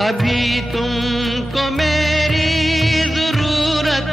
अभी तुमको मेरी ज़रूरत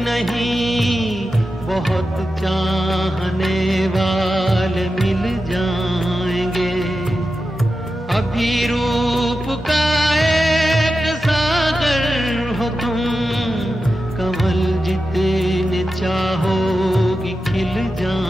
नहीं। बहुत चाहने वाले मिल जाएँगे। अभी रूप का एक सागर हो तुम। कमल जितने चाहोगी खिल जाएँगे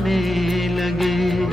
छुड़ाने लगे।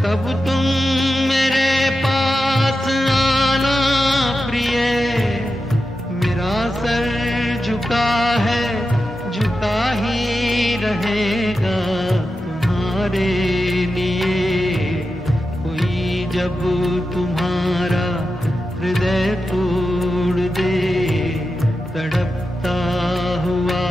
तब तुम मेरे पास आना प्रिय। मेरा सर झुका है, झुका ही रहेगा।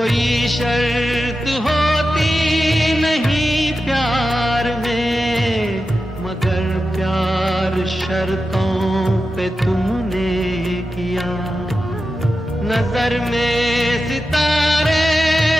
कोई शर्त होती नहीं प्यार में, मगर प्यार शर्तों पे तुमने किया। नज़र में सितारे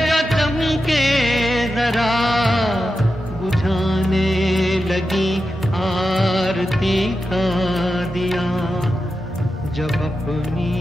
जो चमके जरा, बुझाने लगी आरती का दिया। जब अपनी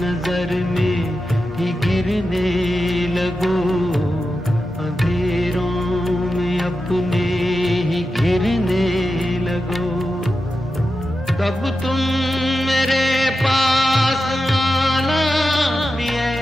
नज़र में ही लगो। अंधेरों में अपने ही घिरने लगो। तब तुम मेरे पास आना भी है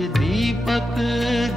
ये दीपक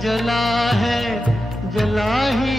जला है, जला ही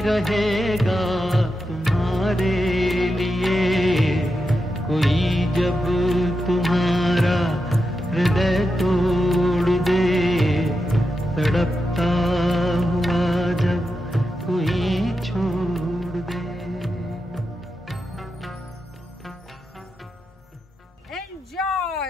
रहेगा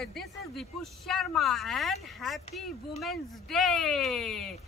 this is Deepu Sharma and happy women's day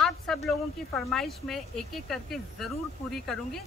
आप सब लोगों की फरमाइश में एक एक करके ज़रूर पूरी करूँगी।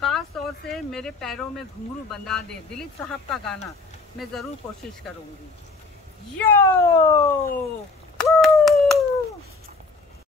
खास तौर से मेरे पैरों में घुंघरू बंधा दे दिलीप साहब का गाना मैं ज़रूर कोशिश करूँगी।